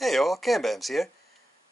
Hey all, Cambams here.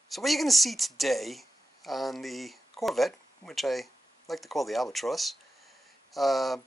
So what you're going to see today on the Corvette, which I like to call the Albatross, uh,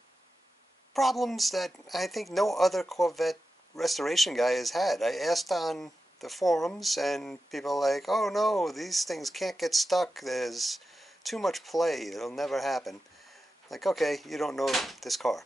problems that I think no other Corvette restoration guy has had. I asked on the forums and people are like, oh no, these things can't get stuck, there's too much play, it'll never happen. Like, okay, you don't know this car.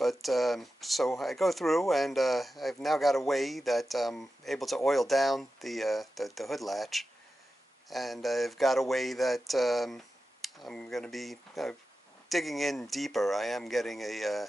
But um, so I go through and uh, I've now got a way that I'm able to oil down the, uh, the, the, hood latch. And I've got a way that um, I'm going to be uh, digging in deeper. I am getting a,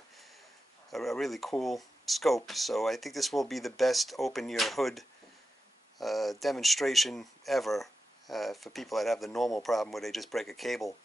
uh, a, a, really cool scope. So I think this will be the best open your hood uh, demonstration ever uh, for people that have the normal problem where they just break a cable.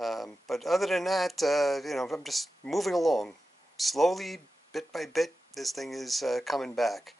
Um, but other than that, uh, you know, I'm just moving along. Slowly, bit by bit, this thing is uh, coming back.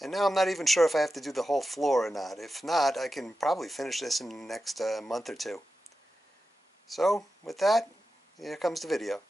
And now I'm not even sure if I have to do the whole floor or not. If not, I can probably finish this in the next uh, month or two. So, with that, here comes the video.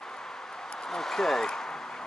Okay,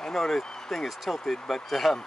I know the thing is tilted, but um,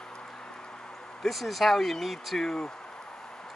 this is how you need to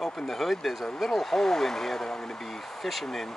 open the hood. There's a little hole in here that I'm going to be fishing in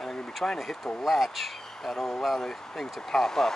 and I'm going to be trying to hit the latch that'll allow the thing to pop up.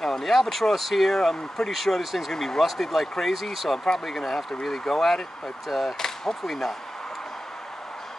Now on the Albatross here, I'm pretty sure this thing's going to be rusted like crazy, so I'm probably going to have to really go at it, but uh, hopefully not.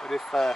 But if uh,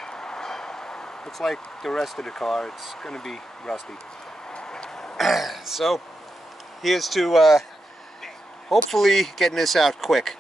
it's like the rest of the car, it's going to be rusty. so here's to uh, hopefully getting this out quick.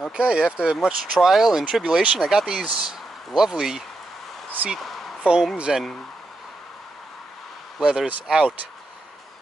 Okay, after much trial and tribulation, I got these lovely seat foams and leathers out.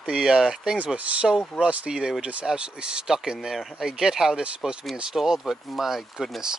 The uh, things were so rusty they were just absolutely stuck in there. I get how this is supposed to be installed, but my goodness.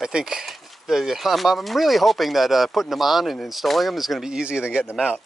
I think the, I'm, I'm, really hoping that uh, putting them on and installing them is going to be easier than getting them out.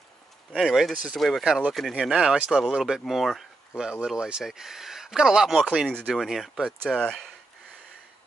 Anyway, this is the way we're kind of looking in here now. I still have a little bit more, well, little I say. I've got a lot more cleaning to do in here, but uh,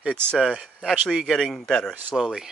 it's uh, actually getting better slowly.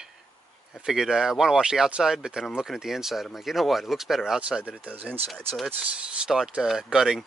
I figured uh, I want to wash the outside, but then I'm looking at the inside. I'm like, you know what? It looks better outside than it does inside. So let's start uh, gutting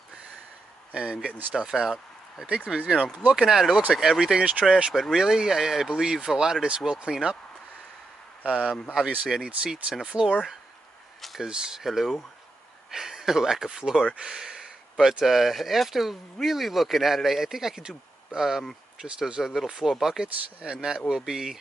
and getting stuff out. I think, you know, looking at it, it looks like everything is trash, but really, I, I believe a lot of this will clean up. Um, obviously, I need seats and a floor, because, hello, lack of floor. But uh, after really looking at it, I, I think I can do um, just those uh, little floor buckets, and that will be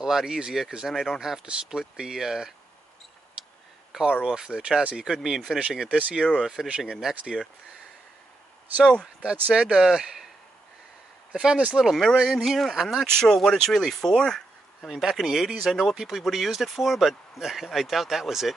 a lot easier because then I don't have to split the uh, car off the chassis. It could mean finishing it this year or finishing it next year. So, that said, uh, I found this little mirror in here. I'm not sure what it's really for. I mean, back in the 80s, I know what people would have used it for, but I doubt that was it.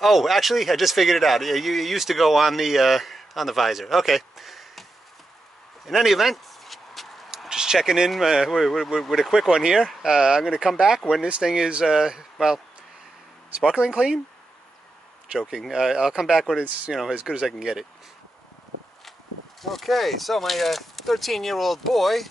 Oh, actually, I just figured it out. You used to go on the, uh, on the visor. Okay. In any event, just checking in uh, with, with, a quick one here. Uh, I'm going to come back when this thing is, uh, well, sparkling clean? Joking. Uh, I'll come back when it's, you know, as good as I can get it. Okay, so my 13-year-old uh, boy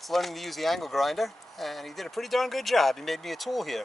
is learning to use the angle grinder, and he did a pretty darn good job. He made me a tool here.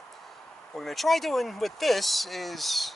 What we're going to try doing with this is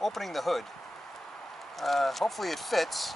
opening the hood. Uh, hopefully it fits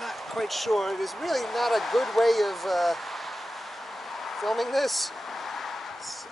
not quite sure. It is really not a good way of uh, filming this.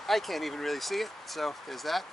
I can't even really see it, so there's that.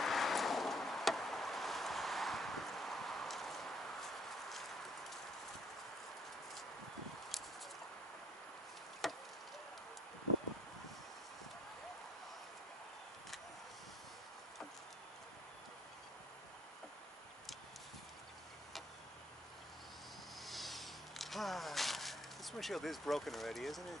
This windshield is broken already, isn't it?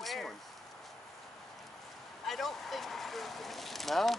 This Where? one. I don't think it's broken. No?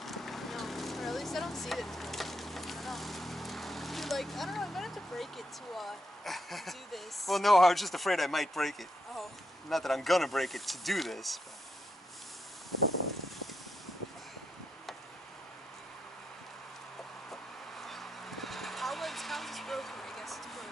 No, or at least I don't see it. I don't like, I don't know, I'm gonna have to break it to uh, do this. well, no, I was just afraid I might break it. Oh. Not that I'm gonna break it to do this. But. How much house is broken? I guess it's broken.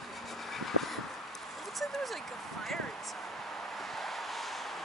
Like there's like a fire inside.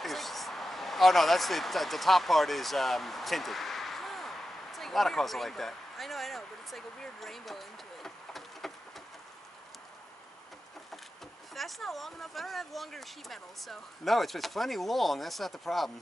It's like, Oh no, that's the the top part is um, tinted. oh, it's like A lot of weird cars are like that. I know, I know, but it's like a weird rainbow into it. If that's not long enough. I don't have longer sheet metal, so. No, it's it's plenty long. That's not the problem.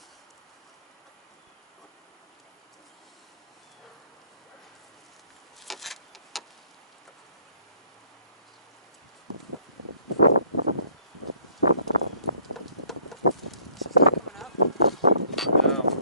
It's just not coming up. No.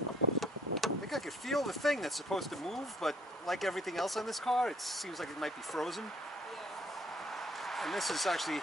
I think I could feel the thing that's supposed to move, but like everything else on this car, it seems like it might be frozen. Yeah. And this is actually,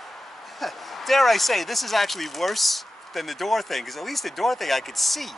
dare I say, this is actually worse than the door thing, because at least the door thing I could see.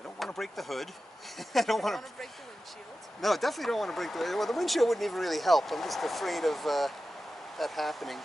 I don't want to break the hood. I don't want to break the windshield? No, definitely don't want to break the. Well, the windshield wouldn't even really help. I'm just afraid of uh, that happening.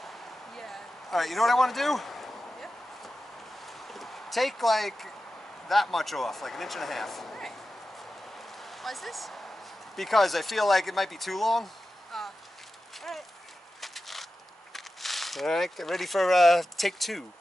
Yeah. All right, you know what I want to do? Yeah. Take like that much off, like an inch and a half, Alright. What is this? because I feel like it might be too long. Uh. Alright. All right, get ready for uh, take two.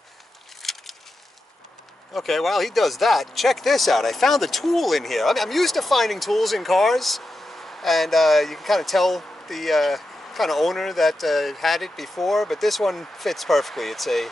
Okay, while he does that, check this out. I found a tool in here. I mean, I'm used to finding tools in cars, and uh, you can kind of tell the uh, kind of owner that uh, had it before, but this one fits perfectly. It's a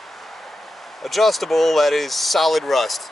adjustable that is solid rust.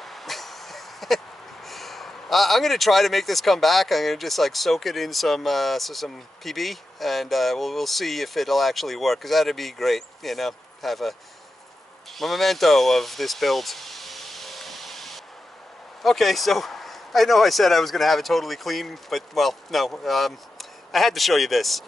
I'm gonna try to make this come back. I'm gonna just like soak it in some uh, so some PB, and uh, we'll we'll see if it'll actually work. Cause that'd be great, you know, have a, memento of this build. Okay, so I know I said I was gonna have it totally clean, but well, no, um, I had to show you this.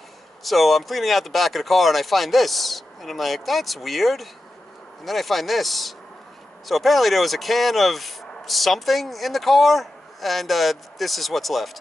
So I'm cleaning out the back of the car, and I find this, and I'm like, that's weird. And then I find this. So apparently there was a can of something in the car, and uh, this is what's left.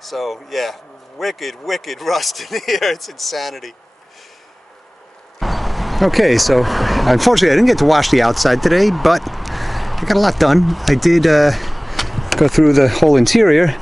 So yeah, wicked, wicked rust in here. It's insanity. Okay, so unfortunately I didn't get to wash the outside today, but I got a lot done. I did uh, go through the whole interior.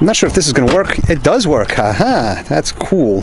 I'm not sure if this is going to work. It does work. Haha, that's cool.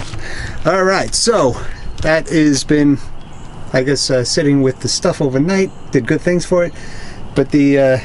All right, so that has been, I guess, uh, sitting with the stuff overnight. Did good things for it, but the uh,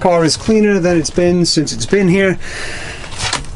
car is cleaner than it's been since it's been here.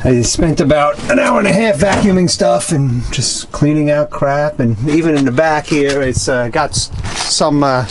I spent about an hour and a half vacuuming stuff and just cleaning out crap. And even in the back here, it's uh, got some uh,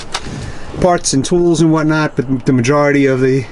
parts and tools and whatnot, but the majority of the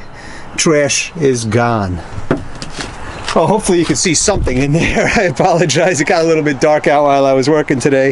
trash is gone. Oh, hopefully you can see something in there. I apologize. It got a little bit dark out while I was working today.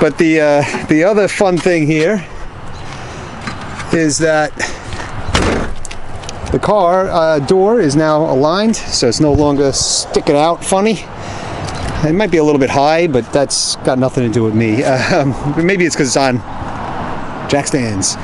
But the uh, the other fun thing here is that the car uh, door is now aligned, so it's no longer sticking out funny. It might be a little bit high, but that's got nothing to do with me. Um, maybe it's because it's on jack stands.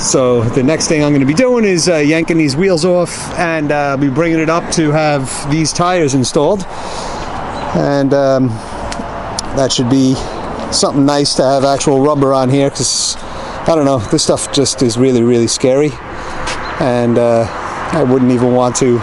So the next thing I'm going to be doing is uh, yanking these wheels off, and uh, be bringing it up to have these tires installed, and um, that should be something nice to have actual rubber on here. Because I don't know, this stuff just is really, really scary and uh, I wouldn't even want to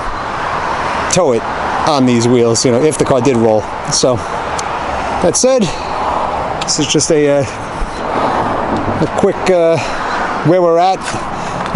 tow it on these wheels, you know, if the car did roll. So that said, this is just a, uh, a quick uh, where we're at.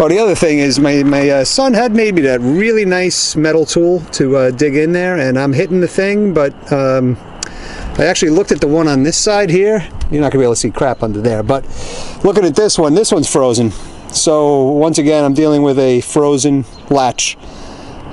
Oh, the other thing is my, my uh, son had made me that really nice metal tool to uh, dig in there, and I'm hitting the thing, but um, I actually looked at the one on this side here. You're not gonna be able to see crap under there, but looking at this one, this one's frozen. So once again, I'm dealing with a frozen latch,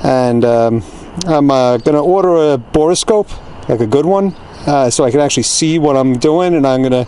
and um, I'm uh, gonna order a borescope, like a good one, uh, so I can actually see what I'm doing, and I'm gonna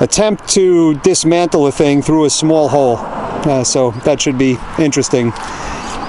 attempt to dismantle a thing through a small hole. Uh, so that should be interesting.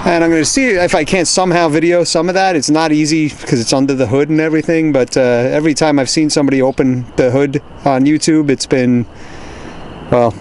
And I'm going to see if I can't somehow video some of that. It's not easy because it's under the hood and everything, but uh, every time I've seen somebody open the hood on YouTube, it's been, well,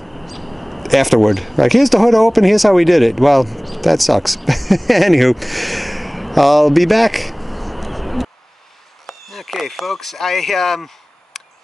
afterward. Like, here's the hood open, here's how we did it. Well, that sucks. Anywho, I'll be back. Okay folks, I um,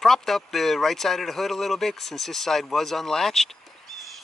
propped up the right side of the hood a little bit since this side was unlatched.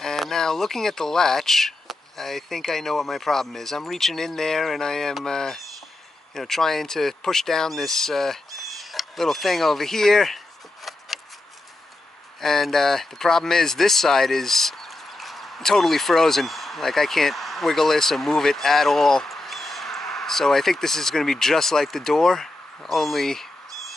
And now looking at the latch, I think I know what my problem is. I'm reaching in there and I am uh, you know, trying to push down this uh, little thing over here. And uh, the problem is this side is totally frozen. Like I can't wiggle this or move it at all. So I think this is going to be just like the door, only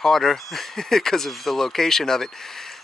harder because of the location of it.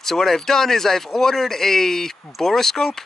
So what I've done is I've ordered a borescope,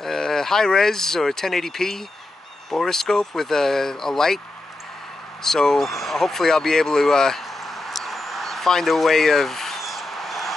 uh, high res or 1080p borescope with a, a, light. So hopefully I'll be able to uh, find a way of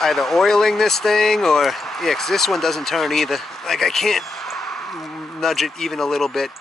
either oiling this thing or, yeah, because this one doesn't turn either. Like I can't nudge it even a little bit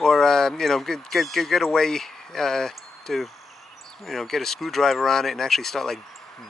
or uh, you know get, get, get a way uh, to you know get a screwdriver on it and actually start like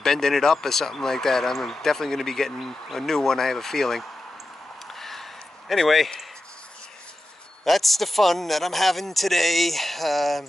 bending it up or something like that I'm definitely going to be getting a new one I have a feeling. Anyway that's the fun that I'm having today. Um,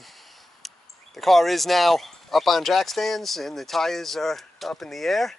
the car is now up on jack stands and the tires are up in the air.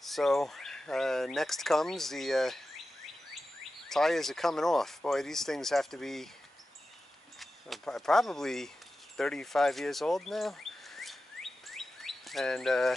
So uh, next comes the uh, tires are coming off. Boy these things have to be probably 35 years old now. And uh,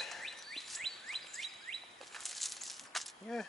yeah,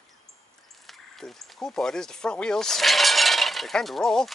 the cool part is the front wheels, they kind of roll.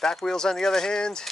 Back wheels on the other hand,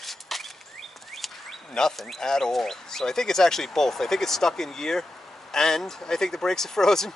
nothing at all. So I think it's actually both. I think it's stuck in gear and I think the brakes are frozen.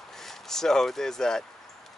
So there's that.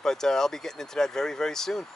But uh, I'll be getting into that very, very soon.